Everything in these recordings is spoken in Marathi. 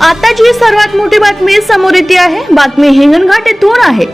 आताची सर्वात मोठी बातमी समोर येते आहे. बातमी हिंगणघाट येथून आहे.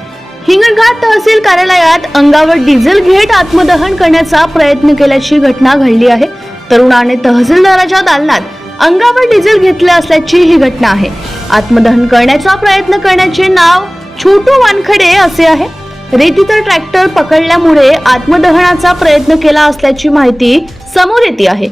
हिंगणघाट तहसील कार्यालयात अंगावर डिझेल घेत आत्मदहन करण्याचा प्रयत्न केल्याची घटना घडली आहे. तरुणाने तहसीलदाराच्या दालनात अंगावर डिझेल घेतले असल्याची ही घटना आहे. आत्मदहन करण्याचा प्रयत्न करण्याचे नाव छोटू वानखडे असे आहे. रेतीचा ट्रॅक्टर पकडल्यामुळे आत्मदहनाचा प्रयत्न केला असल्याची माहिती समोर येते आहे.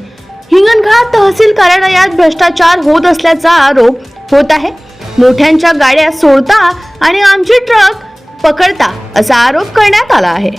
हिंगणघाट तहसील कार्यालयात भ्रष्टाचार होत असल्याचा आरोप होत आहे. मोठ्यांच्या गाड्या सोडता आणि आमची ट्रक पकडता असा आरोप करण्यात आला आहे.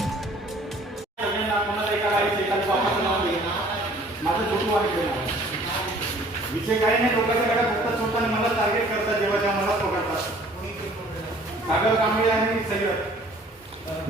मला टार्गेट करतात जेव्हा मला पकडतात.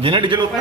जिने डिझेल होता.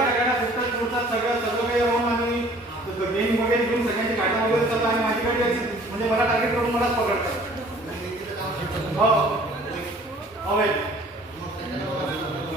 म्हणजे मला टार्गेट करून मलाच पकडतात. हो. अवैध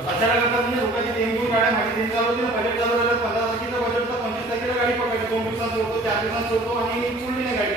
अचानक करतात म्हणजे लोकांची गेम घेऊन गाड्या माझी गेम चालू होती ना बजेट चालू झालं. पंधरा तारखेचं बजेट होतं पंचवीस तारखेला गाडी पकडली. दोन दिवसात सोडतो चार दिवसात सोडतो आणि नाही गाडी.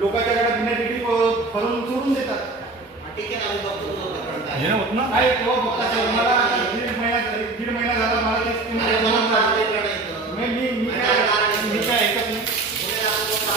लोकांच्या गाड्या बिना ड्युटी भरून सोडून देतात. जिने होत ना? काय? मला दीड महिना दीड महिना झाला मला ते स्कीम मी मी मी काय मी काय ऐकत नाही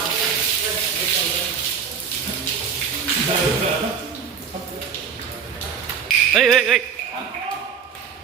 ऐ ऐ ऐ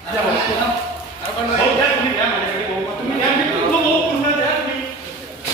भाऊ द्या तुम्ही द्या माझ्याकडे भाऊ तुम्ही द्या मी तो भाऊ पूर्ण द्या तुम्ही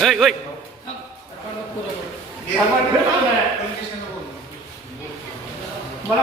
ऐ ऐ आम्हाला भेटत नाही. मला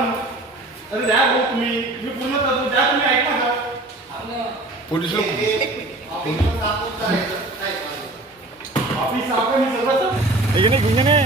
अरे द्या भाऊ तुम्ही मी पूर्ण पोलीस लोक ऑफिस आपण सर्वच नाही घेऊन घे